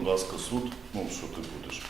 будь ласка, суд, ну що ти будеш.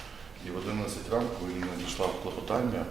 І в 11 ранку він надіслав клопотання.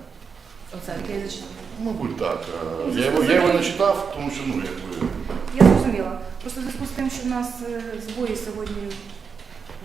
Оце яке я зачитала. Мабуть, так. е, Ну, Я його, я його не читав, тому що ну якби. Я зрозуміла. Просто в зв'язку з тим, що в нас е, збої сьогодні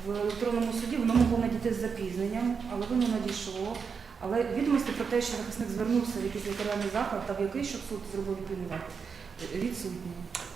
в електронному суді, воно могло надійти з запізненням, але воно надійшло. Але відомості про те, що захисник звернувся в якийсь лікарняний заклад та в який, щоб суд зробив відповідний запит, відсутні.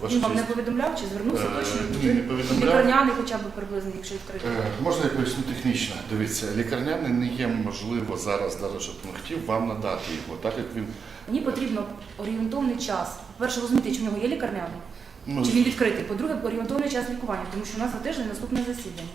Ваша Він вам не честь. повідомляв чи звернувся Е, точно? ні, не повідомляв. Лікарняний хоча б приблизно, якщо відкрити. Е, Можна я поясню технічно? Дивіться, лікарняний не є можливо зараз, навіть щоб не хотів, вам надати його, так як він Мені потрібно орієнтовний час. По-перше, розуміти, чи в нього є лікарняний, ну, чи він відкритий. По-друге, орієнтовний час лікування, тому що у нас за тиждень наступне засідання.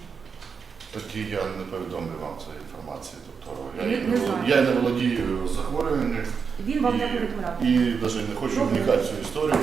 Тоді я не повідомлю вам цієї інформації. Тобто я, Не- не знаю. я не володію захворюванням Він вам не І- повідомляв. і навіть не хочу вникати в цю історію,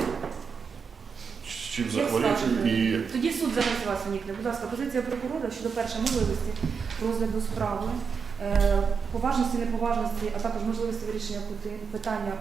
чим захворіти. І Тоді суд зараз вас уникне. Будь ласка, позиція прокурора щодо першої можливості розгляду справи, е, поважності, неповажності, а також можливості вирішення питання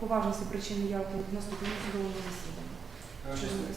поважності причини явки в наступному судовому засіданні.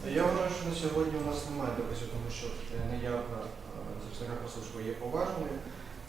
Е, Я вважаю, що на сьогодні у нас немає доказів, тому що е, неявка е, захисника Красовського є поважною.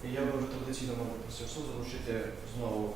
І я би вже традиційно мав би просив суд залучити знову е,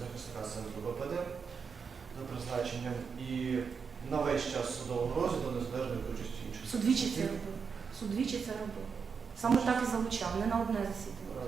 захисника з центру БПД за призначенням і на весь час судового розгляду незалежно від участі інших. Суд двічі це робив. Суд двічі це робив. Саме так і залучав, не на одне засідання.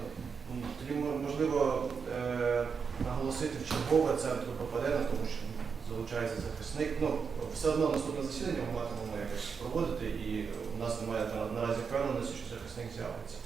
Е, Тоді можливо е, наголосити в чергове центру ППД, на тому що залучається захисник. Ну, все одно наступне засідання ми матимемо якось проводити, і у нас немає наразі впевненості, що захисник з'явиться.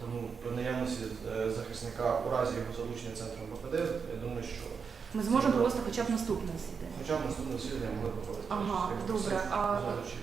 Тому при наявності е, захисника у разі його залучення центром ППД, я думаю, що Ми зможемо провести хоча б наступне засідання. хоча б наступне засідання могли проводити. Ага, добре. А,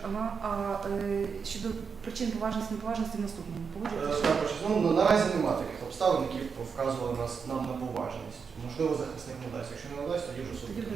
ага, а е, щодо причин поважності, неповажності в наступному Е, погоджуєтеся? Також ну, наразі немає таких обставин, які б вказували нас нам на поважність. Можливо, захисник не дасть. Якщо не надасть, тоді вже суд буде.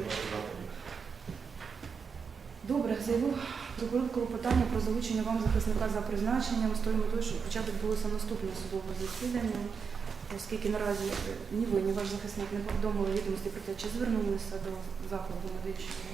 Добре, заявив прокурор клопотання про залучення вам захисника за призначенням з тою метою, щоб хоча б відбулося наступне судове засідання, оскільки наразі ні ви, ні ваш захисник не повідомили відомості про те, чи звернулися до закладу медичного,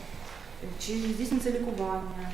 чи здійснюється лікування.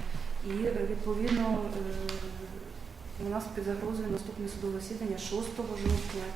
І відповідно е, у нас під загрозою наступне судове засідання 6 жовтня,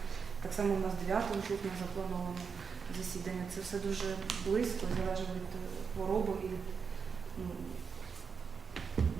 так само у нас 9 жовтня заплановано засідання. Це все дуже близько, залежно від хвороби і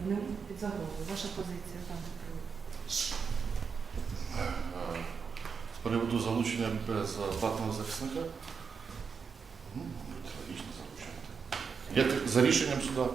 вони під загрозою. Ваша позиція там. з приводу залучення без платного захисника, ну, логічно залучення. Як за рішенням суда?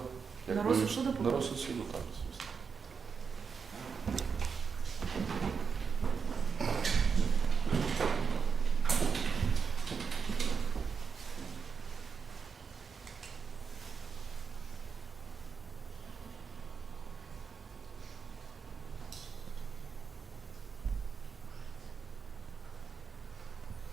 Якби- На розсуд суду, так, звісно.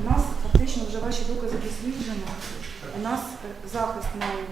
У нас фактично вже ваші докази досліджено. У нас е, захист має е,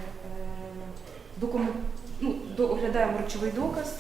документ, ну, оглядаємо речовий доказ.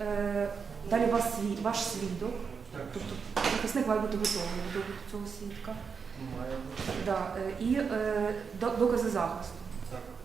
Е, далі вас свій, ваш свідок, тобто захисник має бути готовий до цього свідка. Да, і е, до- докази захисту.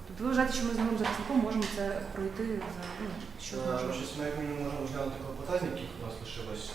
Тобто ви вважаєте, що ми з новим захисником можемо це пройти за ну, що можемо? Щось ми як мінімум можемо розглянути клопотання, яких у нас лишилось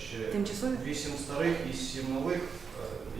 ще Тимчасові? вісім старих і сім нових,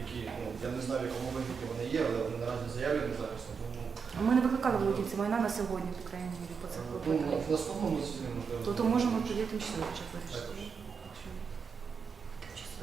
які ну я не знаю, в якому вигляді вони є, але вони наразі заявлені захисту. Тому Ми не викликали володінці майна на сьогодні, по крайній мірі, по цих е, ну, в наступному засіданні можливо. То, то можемо тоді тимчасово вирішити. Також.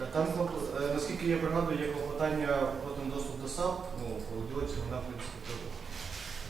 Е, Там, клоп- е, наскільки я пригадую, є клопотання про один доступ до САП, ну, володілиці вона, в принципі, теж.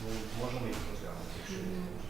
Ну, можемо їх розглянути, якщо є Мгм.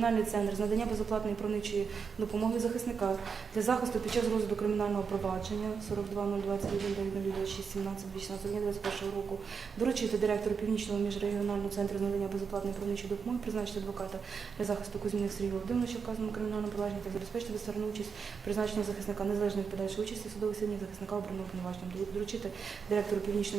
Національний центр з надання безоплатної правничої допомоги захисника для захисту під час розгляду кримінального провадження 42.021.96.17.2016 року доручити директору Північного міжрегіонального центру з надання безоплатної правничої допомоги призначити адвоката для захисту Кузьміних Сергія Володимировича в вказаному кримінальному провадженні та забезпечити безсторонню участь призначення захисника незалежно від подальшої участі судових засіданнях захисника обраного повноваженням. Доручити директору Північного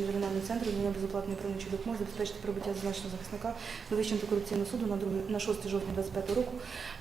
міжрегіонального центру з надання безоплатної правничої допомоги забезпечити прибуття зазначеного захисника до Вищого антикорупційного суду на 2, на 6 жовтня 25 року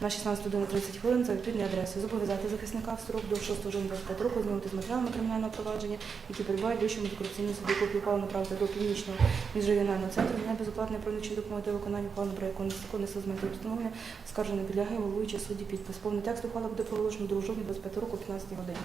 на 16 годину 30 хвилин за відповідною адресою. Зобов'язати захисника в строк до 6 жовтня 25 року знайомити з матеріалами кримінального провадження, які перебувають Вищому антикорупційному суді. Копію ухвали направити до Північного міжрегіонального центру для безоплатної правничої допомоги та виконання ухвали про яку незаконне з метою встановлення скарження не підлягає головуючий судді підпис. Повний текст ухвали буде проголошено 2 жовтня 25 року о 15 годині.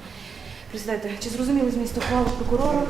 Присідайте, чи зрозуміли зміст ухвали прокурора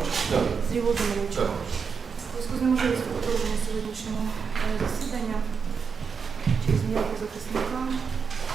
Сергія Володимировича? У зв'язку з неможливістю продовження сьогоднішнього е, засідання через ніяку захисника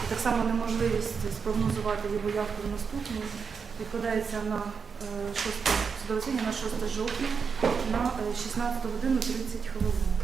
і так само неможливість спрогнозувати його явку в наступну відкладається на е, 6 судове на 6 жовтня на е, 16 годину 30 хвилин.